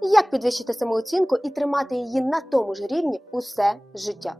Як підвищити самооцінку і тримати її на тому ж рівні усе життя?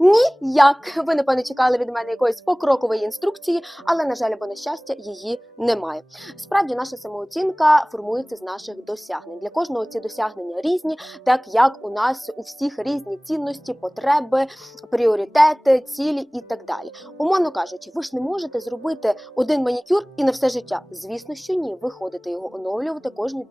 Ніяк! Ви, напевно, чекали від мене якоїсь покрокової інструкції, але, на жаль, або на щастя, її немає. Справді, наша самооцінка формується з наших досягнень. Для кожного ці досягнення різні, так як у нас у всіх різні цінності, потреби, пріоритети, цілі і так далі. Умовно кажучи, ви ж не можете зробити один манікюр і на все життя. Звісно, що ні. Ви ходите його оновлювати кожні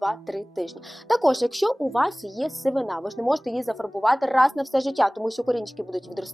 2-3 тижні. Також, якщо у вас є сивина, ви ж не можете її зафарбувати раз на все життя, тому що корінчики будуть відростати,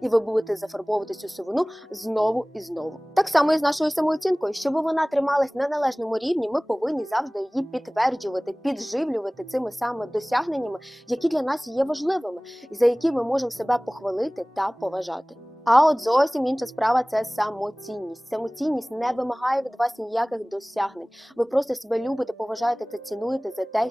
і ви будете зафарбовувати цю сивину знову і знову. Так само і з нашою самооцінкою, щоб вона трималась на належному рівні, ми повинні завжди її підтверджувати, підживлювати цими саме досягненнями, які для нас є важливими, і за які ми можемо себе похвалити та поважати. А от зовсім інша справа це самоцінність. Самоцінність не вимагає від вас ніяких досягнень. Ви просто себе любите, поважаєте та цінуєте за те,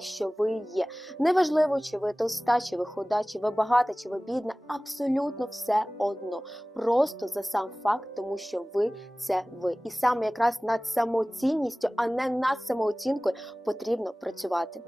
що ви є. Неважливо, чи ви толста, чи ви худа, чи ви багата, чи ви бідна. Абсолютно все одно. Просто за сам факт, тому що ви це ви. І саме якраз над самоцінністю, а не над самооцінкою потрібно працювати.